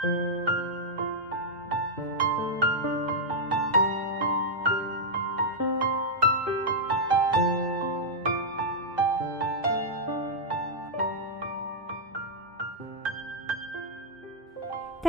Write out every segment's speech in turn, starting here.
大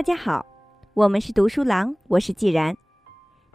家好，我们是读书郎，我是既然。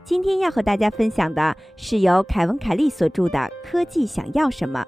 今天要和大家分享的是由凯文·凯利所著的《科技想要什么》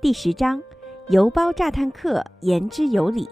第十章“邮包炸弹客言之有理”。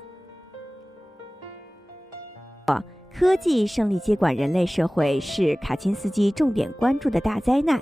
科技胜利接管人类社会是卡钦斯基重点关注的大灾难，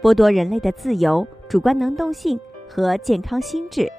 剥夺人类的自由、主观能动性和健康心智，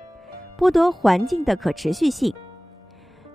剥夺环境的可持续性。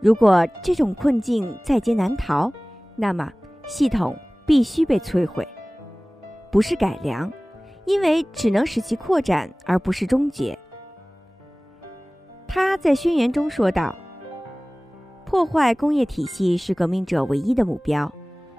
如果这种困境在劫难逃，那么系统必须被摧毁，不是改良，因为只能使其扩展，而不是终结。他在宣言中说道：“破坏工业体系是革命者唯一的目标，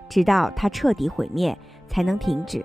直到它彻底毁灭才能停止。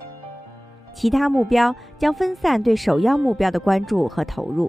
其他目标将分散对首要目标的关注和投入。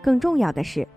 更重要的是。”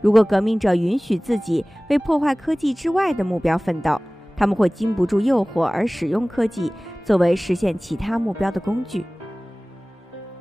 如果革命者允许自己为破坏科技之外的目标奋斗，他们会禁不住诱惑而使用科技作为实现其他目标的工具。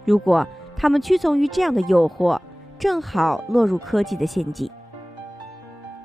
如果他们屈从于这样的诱惑，正好落入科技的陷阱。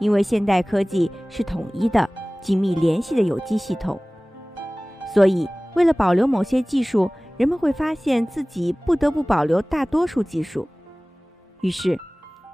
因为现代科技是统一的、紧密联系的有机系统，所以为了保留某些技术，人们会发现自己不得不保留大多数技术。于是。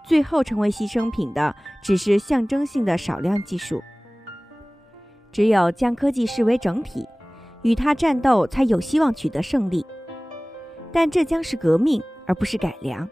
最后成为牺牲品的只是象征性的少量技术。只有将科技视为整体，与它战斗，才有希望取得胜利。但这将是革命，而不是改良。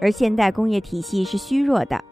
而现代工业体系是虚弱的，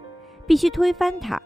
必须推翻它。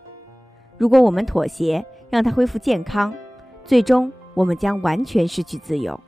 如果我们妥协，让它恢复健康，最终我们将完全失去自由。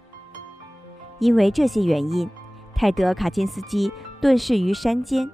因为这些原因，泰德·卡金斯基遁世于山间。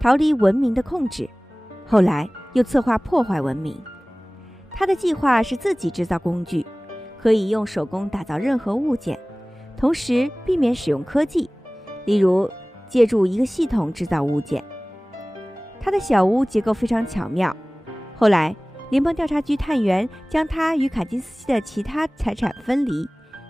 逃离文明的控制，后来又策划破坏文明。他的计划是自己制造工具，可以用手工打造任何物件，同时避免使用科技，例如借助一个系统制造物件。他的小屋结构非常巧妙。后来，联邦调查局探员将他与卡金斯基的其他财产分离，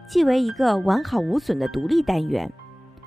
记为一个完好无损的独立单元，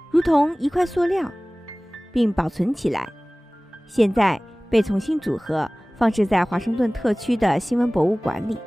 如同一块塑料，并保存起来。现在被重新组合，放置在华盛顿特区的新闻博物馆里。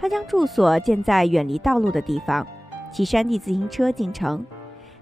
他将住所建在远离道路的地方，骑山地自行车进城，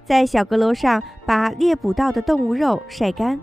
在小阁楼上把猎捕到的动物肉晒干，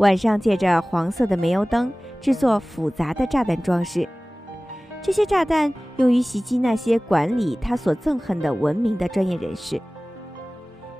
晚上借着黄色的煤油灯制作复杂的炸弹装饰。这些炸弹用于袭击那些管理他所憎恨的文明的专业人士。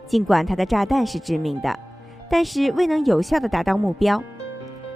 尽管他的炸弹是致命的。但是未能有效地达到目标，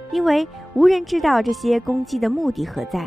因为无人知道这些攻击的目的何在。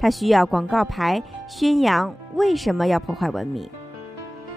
他需要广告牌宣扬为什么要破坏文明，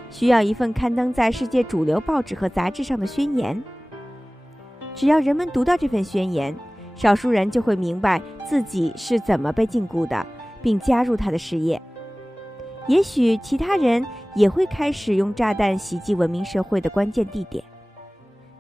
需要一份刊登在世界主流报纸和杂志上的宣言。只要人们读到这份宣言，少数人就会明白自己是怎么被禁锢的，并加入他的事业。也许其他人也会开始用炸弹袭击文明社会的关键地点。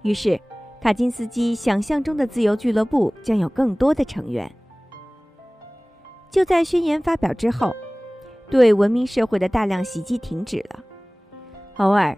于是，卡金斯基想象中的自由俱乐部将有更多的成员。就在宣言发表之后，对文明社会的大量袭击停止了。偶尔，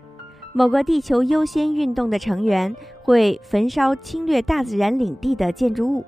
某个地球优先运动的成员会焚烧侵略大自然领地的建筑物，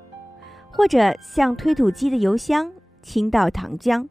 或者像推土机的油箱倾倒糖浆。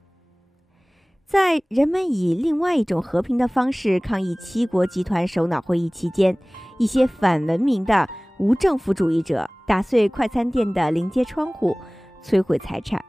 在人们以另外一种和平的方式抗议七国集团首脑会议期间，一些反文明的无政府主义者打碎快餐店的临街窗户，摧毁财产。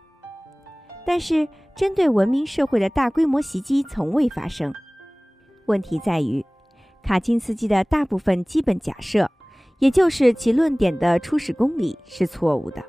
但是，针对文明社会的大规模袭击从未发生。问题在于，卡钦斯基的大部分基本假设，也就是其论点的初始公理是错误的。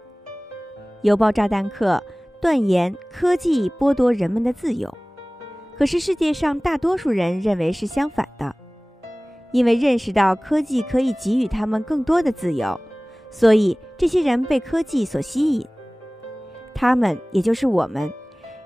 邮报炸弹客断言科技剥夺人们的自由。可是世界上大多数人认为是相反的，因为认识到科技可以给予他们更多的自由，所以这些人被科技所吸引。他们，也就是我们，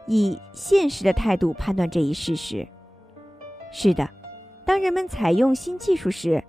以现实的态度判断这一事实。是的，当人们采用新技术时，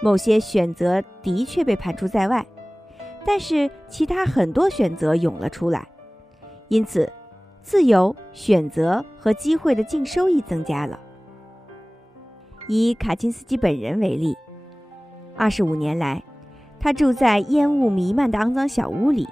某些选择的确被排除在外，但是其他很多选择涌了出来。因此，自由选择和机会的净收益增加了。以卡金斯基本人为例，二十五年来，他住在烟雾弥漫的肮脏小屋里，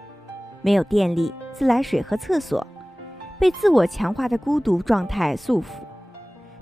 没有电力、自来水和厕所，被自我强化的孤独状态束缚。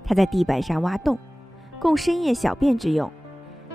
他在地板上挖洞，供深夜小便之用。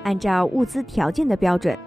按照物资条件的标准，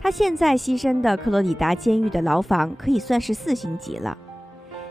他现在栖身的克罗里达监狱的牢房可以算是四星级了。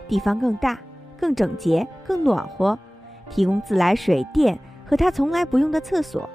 地方更大、更整洁、更暖和，提供自来水电和他从来不用的厕所，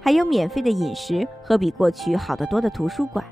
还有免费的饮食和比过去好得多的图书馆。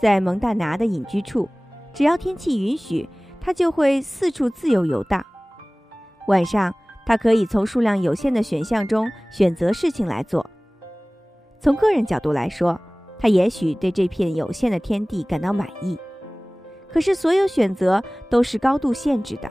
在蒙大拿的隐居处，只要天气允许，他就会四处自由游荡。晚上，他可以从数量有限的选项中选择事情来做。从个人角度来说，他也许对这片有限的天地感到满意。可是，所有选择都是高度限制的。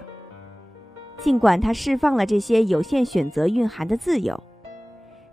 尽管他释放了这些有限选择蕴含的自由，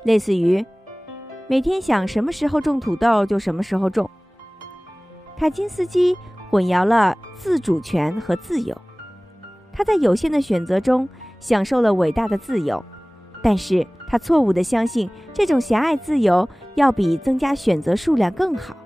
类似于每天想什么时候种土豆就什么时候种。卡金斯基混淆了自主权和自由。他在有限的选择中享受了伟大的自由，但是他错误地相信这种狭隘自由要比增加选择数量更好。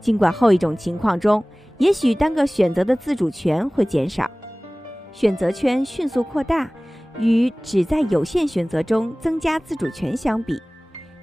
尽管后一种情况中，也许单个选择的自主权会减少，选择圈迅速扩大，与只在有限选择中增加自主权相比，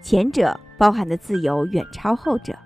前者包含的自由远超后者。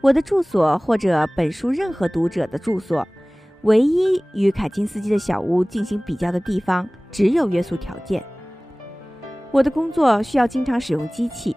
我的住所或者本书任何读者的住所，唯一与凯金斯基的小屋进行比较的地方，只有约束条件。我的工作需要经常使用机器，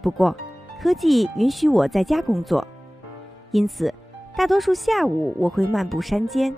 不过科技允许我在家工作。因此，大多数下午我会漫步山间，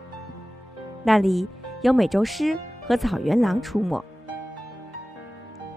那里有美洲狮和草原狼出没。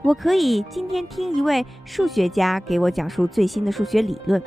我可以今天听一位数学家给我讲述最新的数学理论，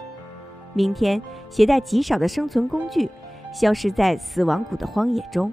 明天携带极少的生存工具，消失在死亡谷的荒野中。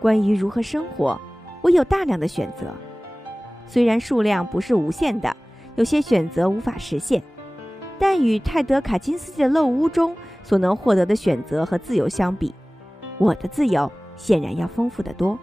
关于如何生活，我有大量的选择，虽然数量不是无限的，有些选择无法实现。但与泰德·卡金斯基的漏屋中所能获得的选择和自由相比，我的自由显然要丰富得多。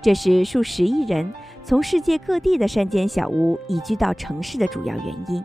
这是数十亿人从世界各地的山间小屋移居到城市的主要原因。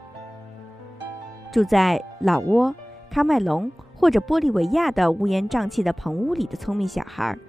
住在老挝、喀麦隆或者玻利维亚的乌烟瘴气的棚屋里的聪明小孩，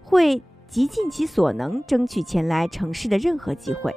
会极尽其所能争取前来城市的任何机会。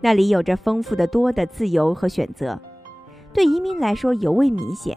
那里有着丰富的多的自由和选择，对移民来说尤为明显。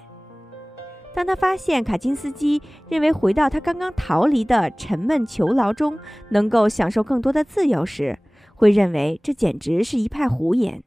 当他发现卡金斯基认为回到他刚刚逃离的沉闷囚牢中能够享受更多的自由时，会认为这简直是一派胡言。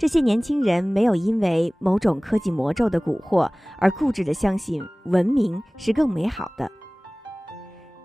这些年轻人没有因为某种科技魔咒的蛊惑而固执地相信文明是更美好的。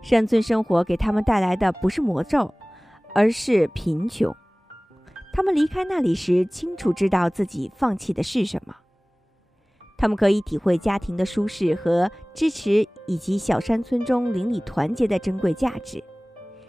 山村生活给他们带来的不是魔咒，而是贫穷。他们离开那里时，清楚知道自己放弃的是什么。他们可以体会家庭的舒适和支持，以及小山村中邻里团结的珍贵价值，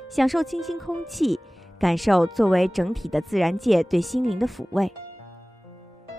享受清新空气，感受作为整体的自然界对心灵的抚慰。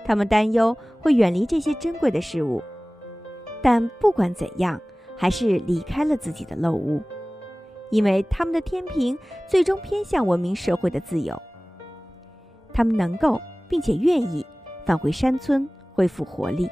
他们担忧会远离这些珍贵的事物，但不管怎样，还是离开了自己的陋屋，因为他们的天平最终偏向文明社会的自由。他们能够并且愿意返回山村，恢复活力。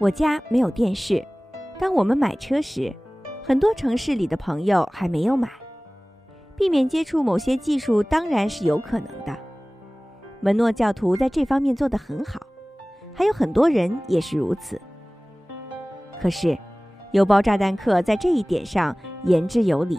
我家没有电视。当我们买车时，很多城市里的朋友还没有买。避免接触某些技术当然是有可能的。门诺教徒在这方面做得很好，还有很多人也是如此。可是，邮包炸弹客在这一点上言之有理。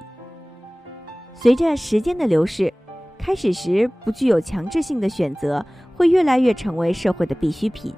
随着时间的流逝。开始时不具有强制性的选择会越来越成为社会的必需品。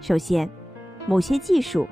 首先，某些技术，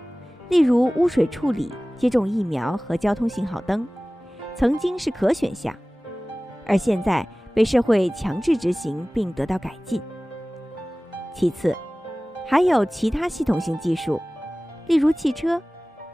例如污水处理、接种疫苗和交通信号灯，曾经是可选项，而现在被社会强制执行并得到改进。其次，还有其他系统性技术，例如汽车，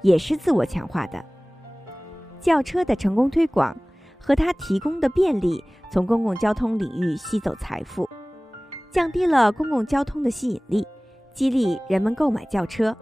也是自我强化的。轿车的成功推广。和它提供的便利，从公共交通领域吸走财富，降低了公共交通的吸引力，激励人们购买轿车。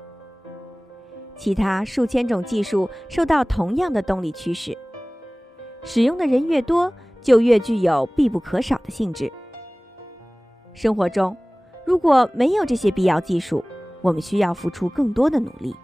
其他数千种技术受到同样的动力驱使，使用的人越多，就越具有必不可少的性质。生活中，如果没有这些必要技术，我们需要付出更多的努力，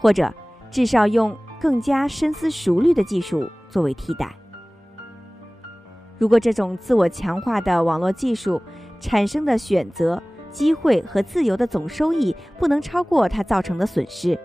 或者至少用更加深思熟虑的技术作为替代。如果这种自我强化的网络技术产生的选择、机会和自由的总收益不能超过它造成的损失，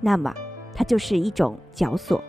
那么它就是一种绞索。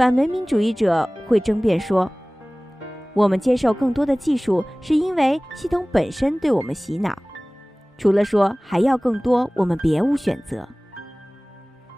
反文明主义者会争辩说。我们接受更多的技术，是因为系统本身对我们洗脑。除了说还要更多，我们别无选择。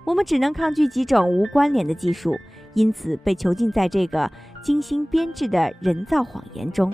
我们只能抗拒几种无关联的技术，因此被囚禁在这个精心编制的人造谎言中。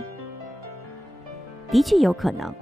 的确有可能，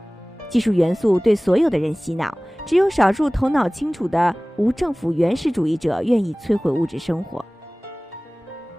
技术元素对所有的人洗脑，只有少数头脑清楚的无政府原始主义者愿意摧毁物质生活。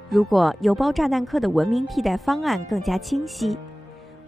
如果有包炸弹客的文明替代方案更加清晰，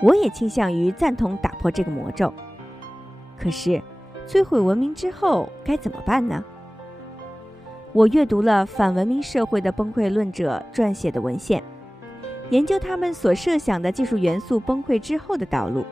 我也倾向于赞同打破这个魔咒。可是，摧毁文明之后该怎么办呢？我阅读了反文明社会的崩溃论者撰写的文献，研究他们所设想的技术元素崩溃之后的道路。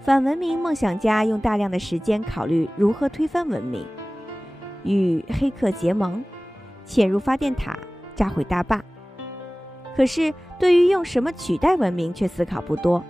反文明梦想家用大量的时间考虑如何推翻文明，与黑客结盟，潜入发电塔。炸毁大坝，可是对于用什么取代文明却思考不多。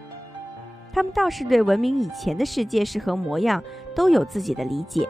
他们倒是对文明以前的世界是何模样都有自己的理解。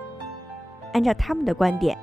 按照他们的观点，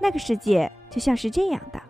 那个世界就像是这样的：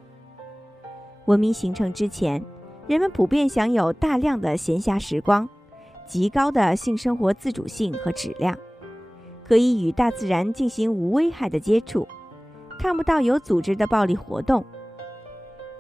文明形成之前，人们普遍享有大量的闲暇时光，极高的性生活自主性和质量，可以与大自然进行无危害的接触，看不到有组织的暴力活动。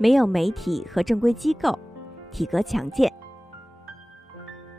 没有媒体和正规机构，体格强健。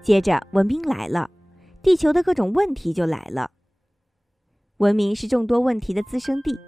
接着，文明来了，地球的各种问题就来了。文明是众多问题的滋生地。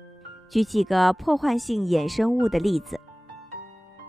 举几个破坏性衍生物的例子：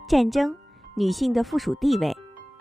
战争、女性的附属地位、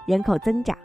人口增长、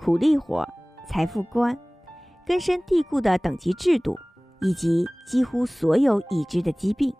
苦力活、财富观、根深蒂固的等级制度，以及几乎所有已知的疾病。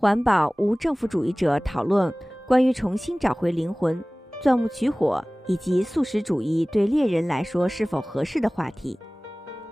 环保无政府主义者讨论关于重新找回灵魂、钻木取火以及素食主义对猎人来说是否合适的话题，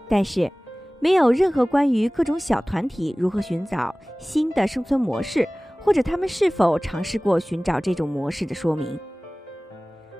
但是没有任何关于各种小团体如何寻找新的生存模式，或者他们是否尝试过寻找这种模式的说明。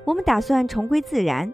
我们打算重归自然，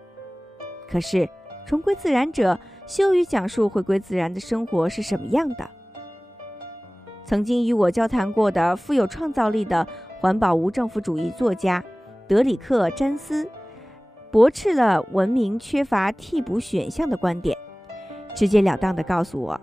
可是重归自然者羞于讲述回归自然的生活是什么样的。曾经与我交谈过的富有创造力的环保无政府主义作家德里克·詹斯，驳斥了文明缺乏替补选项的观点，直截了当地告诉我：“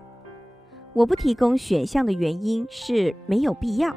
我不提供选项的原因是没有必要。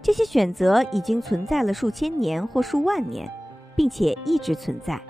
这些选择已经存在了数千年或数万年，并且一直存在。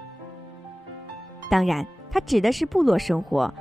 当然，他指的是部落生活，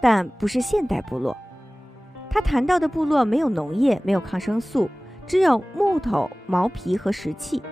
但不是现代部落。”他谈到的部落没有农业，没有抗生素，只有木头、毛皮和石器。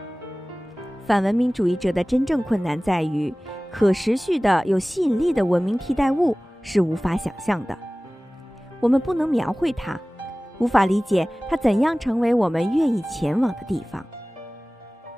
反文明主义者的真正困难在于，可持续的、有吸引力的文明替代物是无法想象的。我们不能描绘它，无法理解它怎样成为我们愿意前往的地方。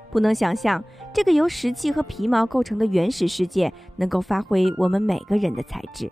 不能想象这个由石器和皮毛构成的原始世界能够发挥我们每个人的才智，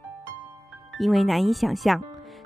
因为难以想象。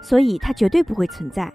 所以它绝对不会存在，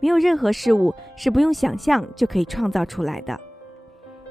没有任何事物是不用想象就可以创造出来的。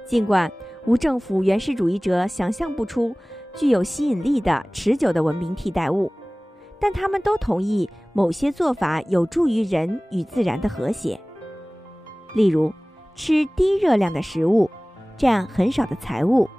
尽管无政府原始主义者想象不出具有吸引力的持久的文明替代物，但他们都同意某些做法有助于人与自然的和谐。例如，吃低热量的食物，占很少的财物，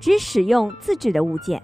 只使用自制的物件。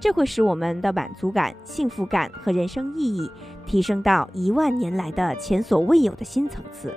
这会使我们的满足感、幸福感和人生意义提升到一万年来的前所未有的新层次。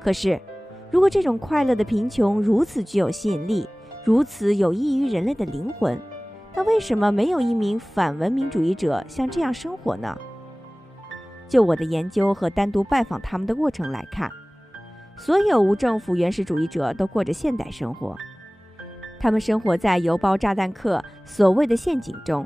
可是，如果这种快乐的贫穷如此具有吸引力，如此有益于人类的灵魂，那为什么没有一名反文明主义者像这样生活呢？就我的研究和单独拜访他们的过程来看，所有无政府原始主义者都过着现代生活。他们生活在邮包炸弹客所谓的陷阱中，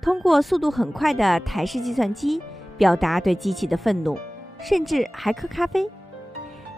通过速度很快的台式计算机表达对机器的愤怒，甚至还喝咖啡。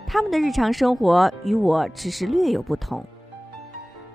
他们的日常生活与我只是略有不同。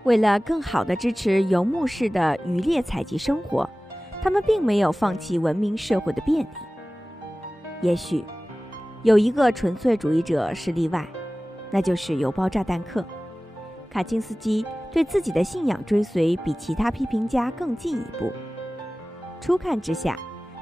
为了更好地支持游牧式的渔猎采集生活，他们并没有放弃文明社会的便利。也许，有一个纯粹主义者是例外，那就是邮包炸弹客。卡钦斯基对自己的信仰追随比其他批评家更进一步。初看之下，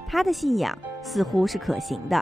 他的信仰似乎是可行的；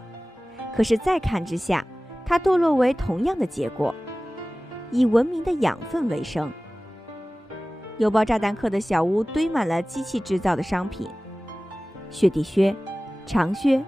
可是再看之下，他堕落为同样的结果，以文明的养分为生。邮包炸弹客的小屋堆满了机器制造的商品：雪地靴、长靴、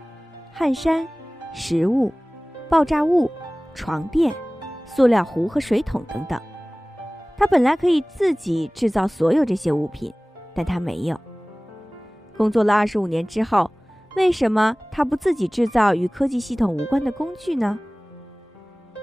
汗衫、食物、爆炸物、床垫、塑料壶和水桶等等。他本来可以自己制造所有这些物品，但他没有。工作了二十五年之后，为什么他不自己制造与科技系统无关的工具呢？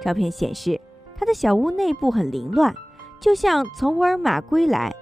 照片显示，他的小屋内部很凌乱。就像从沃尔玛归来，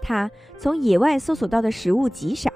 他从野外搜索到的食物极少。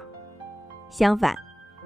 相反，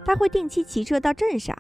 他会定期骑车到镇上，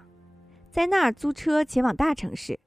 在那儿租车前往大城市，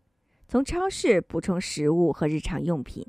从超市补充食物和日常用品。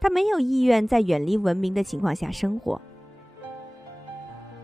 他没有意愿在远离文明的情况下生活。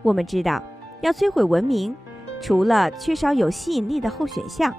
我们知道，要摧毁文明，除了缺少有吸引力的候选项，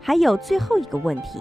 还有最后一个问题，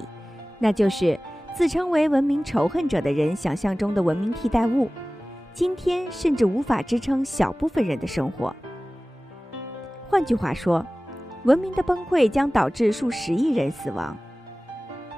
那就是。自称为文明仇恨者的人想象中的文明替代物，今天甚至无法支撑小部分人的生活。换句话说，文明的崩溃将导致数十亿人死亡。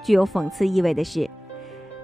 具有讽刺意味的是，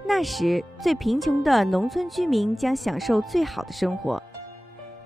那时最贫穷的农村居民将享受最好的生活，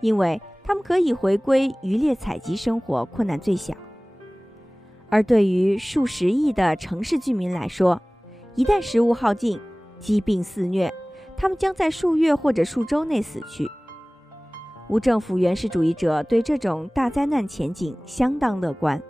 因为他们可以回归渔猎采集生活，困难最小。而对于数十亿的城市居民来说，一旦食物耗尽，疾病肆虐，他们将在数月或者数周内死去。无政府原始主义者对这种大灾难前景相当乐观，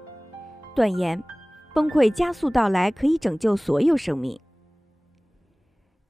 断言崩溃加速到来可以拯救所有生命。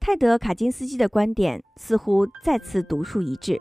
泰德·卡金斯基的观点似乎再次独树一帜，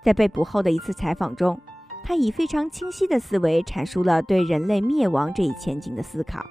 在被捕后的一次采访中，他以非常清晰的思维阐述了对人类灭亡这一前景的思考。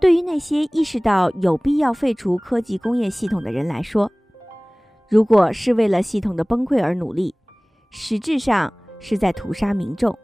对于那些意识到有必要废除科技工业系统的人来说，如果是为了系统的崩溃而努力，实质上是在屠杀民众。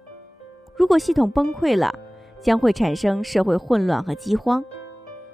如果系统崩溃了，将会产生社会混乱和饥荒，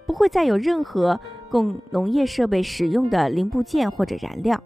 不会再有任何供农业设备使用的零部件或者燃料，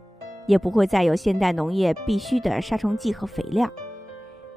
也不会再有现代农业必需的杀虫剂和肥料，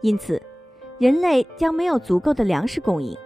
因此，人类将没有足够的粮食供应。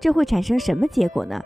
这会产生什么结果呢？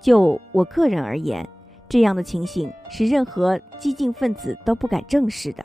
就我个人而言，这样的情形是任何激进分子都不敢正视的。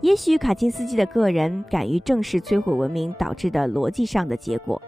也许卡钦斯基的个人敢于正视摧毁文明导致的逻辑上的结果，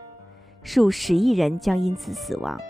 数十亿人将因此死亡。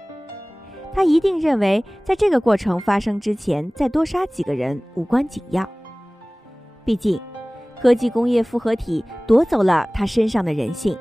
他一定认为，在这个过程发生之前，再多杀几个人无关紧要。毕竟，科技工业复合体夺走了他身上的人性。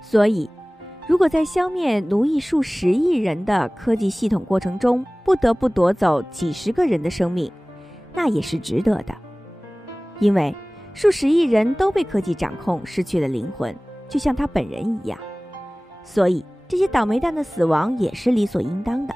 所以，如果在消灭奴役数十亿人的科技系统过程中不得不夺走几十个人的生命，那也是值得的，因为数十亿人都被科技掌控，失去了灵魂，就像他本人一样。所以，这些倒霉蛋的死亡也是理所应当的。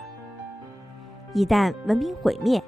一旦文明毁灭，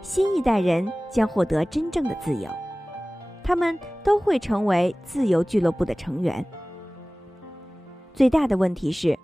新一代人将获得真正的自由，他们都会成为自由俱乐部的成员。最大的问题是，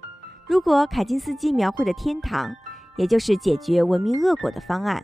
如果凯金斯基描绘的天堂，也就是解决文明恶果的方案，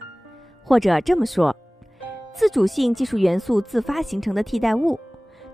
或者这么说，自主性技术元素自发形成的替代物，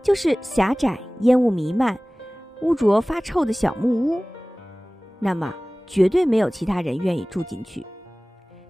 就是狭窄、烟雾弥漫、污浊发臭的小木屋，那么绝对没有其他人愿意住进去。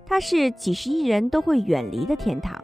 它是几十亿人都会远离的天堂。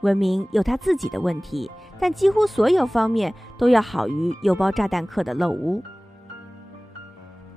文明有它自己的问题，但几乎所有方面都要好于邮包炸弹客的漏屋。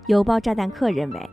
邮包炸弹客认为，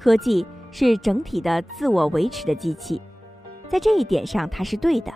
科技是整体的自我维持的机器，在这一点上他是对的。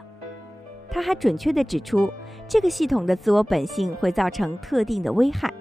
他还准确地指出，这个系统的自我本性会造成特定的危害，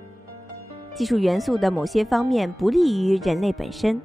技术元素的某些方面不利于人类本身。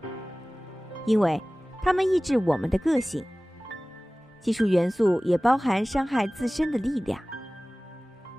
因为它们抑制我们的个性。技术元素也包含伤害自身的力量，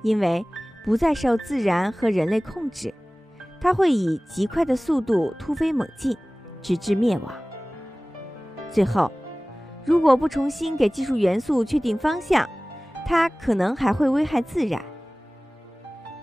因为不再受自然和人类控制，它会以极快的速度突飞猛进，直至灭亡。最后，如果不重新给技术元素确定方向，它可能还会危害自然。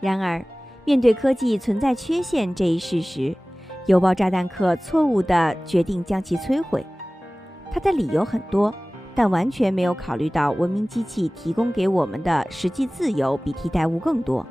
然而，面对科技存在缺陷这一事实，邮包炸弹客错误地决定将其摧毁。他的理由很多，但完全没有考虑到文明机器提供给我们的实际自由比替代物更多。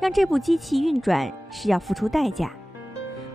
让这部机器运转是要付出代价。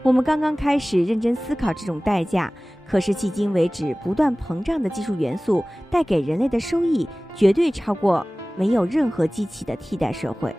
我们刚刚开始认真思考这种代价，可是迄今为止不断膨胀的技术元素带给人类的收益绝对超过没有任何机器的替代社会。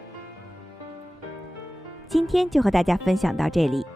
今天就和大家分享到这里，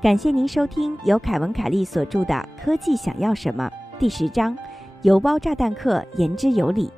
感谢您收听由凯文·凯利所著的《科技想要什么》第十章“邮包炸弹客言之有理”。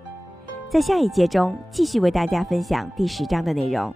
在下一节中继续为大家分享第十章的内容。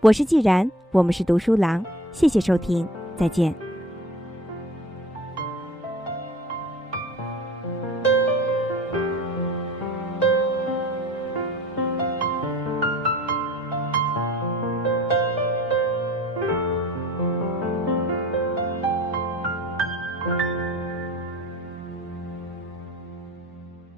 我是既然，我们是读书郎，谢谢收听，再见。